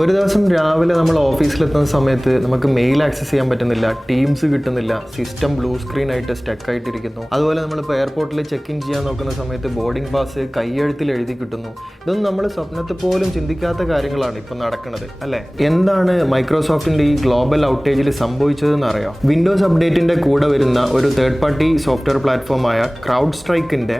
ഒരു ദിവസം രാവിലെ നമ്മൾ ഓഫീസിലെത്തുന്ന സമയത്ത് നമുക്ക് മെയിൽ ആക്സസ് ചെയ്യാൻ പറ്റുന്നില്ല ടീംസ് കിട്ടുന്നില്ല സിസ്റ്റം ബ്ലൂ സ്ക്രീൻ ആയിട്ട് സ്റ്റക്ക് ആയിട്ടിരിക്കുന്നു. അതുപോലെ നമ്മളിപ്പോൾ എയർപോർട്ടിൽ ചെക്ക് ഇൻ ചെയ്യാൻ നോക്കുന്ന സമയത്ത് ബോർഡിംഗ് പാസ് കൈയെഴുത്തിൽ എഴുതി കിട്ടുന്നു. ഇതൊന്നും നമ്മൾ സ്വപ്നത്തിൽ പോലും ചിന്തിക്കാത്ത കാര്യങ്ങളാണ് ഇപ്പോൾ നടക്കുന്നത് അല്ലേ? എന്താണ് മൈക്രോസോഫ്റ്റിന്റെ ഈ ഗ്ലോബൽ ഔട്ടേജിൽ സംഭവിച്ചതെന്ന് അറിയാം വിൻഡോസ് അപ്ഡേറ്റിന്റെ കൂടെ വരുന്ന ഒരു തേർഡ് പാർട്ടി സോഫ്റ്റ്വെയർ പ്ലാറ്റ്ഫോമായ ക്രൗഡ് സ്ട്രൈക്കിന്റെ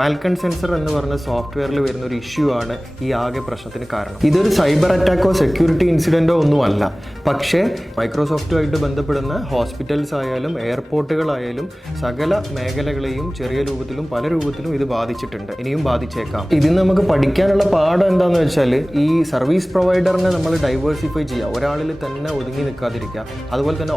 ഫാൽക്കൺ സെൻസർ എന്ന് പറഞ്ഞ സോഫ്റ്റ്വെയറിൽ വരുന്ന ഒരു ഇഷ്യൂ ആണ് ഈ ആകെ പ്രശ്നത്തിന് കാരണം. ഇതൊരു സൈബർ അറ്റാക്കോ സെക്യൂരിറ്റി ഇൻസിഡന്റോ ഒന്നും അല്ല പക്ഷേ മൈക്രോസോഫ്റ്റുമായിട്ട് ബന്ധപ്പെടുന്ന ഹോസ്പിറ്റൽസ് ആയാലും എയർപോർട്ടുകളായാലും സകല മേഖലകളെയും ചെറിയ രൂപത്തിലും പല രൂപത്തിലും ഇത് ബാധിച്ചിട്ടുണ്ട്. ഇനിയും ബാധിച്ചേക്കാം. ഇതിൽ നമുക്ക് പഠിക്കാനുള്ള പാഠം എന്താണെന്ന് വെച്ചാൽ ഈ സർവീസ് പ്രൊവൈഡറിനെ നമ്മൾ ഡൈവേഴ്സിഫൈ ചെയ്യുക. ഒരാളിൽ തന്നെ ഒതുങ്ങി നിൽക്കാതിരിക്കുക. അതുപോലെ തന്നെ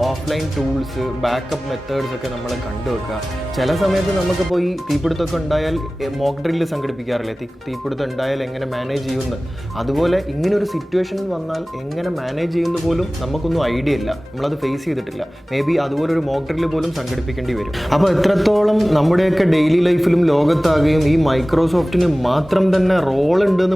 ഓഫ്ലൈൻ ടൂൾസ് ബാക്കപ്പ് മെത്തേഡ്സ് ഒക്കെ നമ്മൾ കണ്ടുവെക്കുക. ചില സമയത്ത് നമുക്കിപ്പോൾ ഈ തീപിടുത്തമൊക്കെ ഉണ്ടായാൽ മോക്ക് ഡ്രില്ല് സംഘടിപ്പിക്കാറില്ലേ? തീ തീപിടുത്തം ഉണ്ടായാൽ എങ്ങനെ മാനേജ് ചെയ്യുമെന്ന് അതുപോലെ ഇങ്ങനെ ഒരു സിറ്റുവേഷൻ വന്നാൽ എങ്ങനെ മാനേജ് ചെയ്യുന്നു പോലും നമുക്കൊന്നും ഐഡിയ ഇല്ല. നമ്മളത് ഫേസ് ചെയ്തിട്ടില്ല. മേ ബി അതുപോലെ ഒരു മോക്ക് ഡ്രിൽ പോലും സംഘടിപ്പിക്കേണ്ടി വരും. അപ്പോൾ എത്രത്തോളം നമ്മുടെയൊക്കെ ഡെയിലി ലൈഫിലും ലോകത്താകെയും ഈ മൈക്രോസോഫ്റ്റിന് മാത്രം തന്നെ റോൾ ഉണ്ട് എന്ന്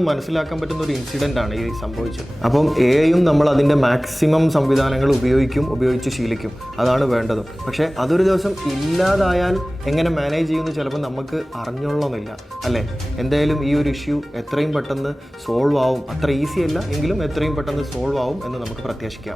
മനസ്സിലാക്കാൻ പറ്റുന്ന ഒരു ഇൻസിഡന്റ് ആണ് ഈ സംഭവിച്ചത്. അപ്പം എയും നമ്മൾ അതിന്റെ മാക്സിമം സംവിധാനങ്ങൾ ഉപയോഗിക്കും ഉപയോഗിച്ച് ശീലിക്കും. അതാണ് വേണ്ടത്. പക്ഷേ അതൊരു ദിവസം ഇല്ലാതായാൽ എങ്ങനെ മാനേജ് ചെയ്യുമെന്ന് ചിലപ്പോൾ നമുക്ക് അറിഞ്ഞോളണമെന്നില്ല അല്ലേ? എന്തായാലും ഈ ഒരു ഇഷ്യൂ എത്രയും പെട്ടെന്ന് സോൾവ് ആവും. അത്ര ഈസി അല്ല എങ്കിലും എത്രയും പെട്ടെന്ന് സോൾവ് ആവും എന്ന് നമുക്ക് പ്രത്യാശിക്കാം.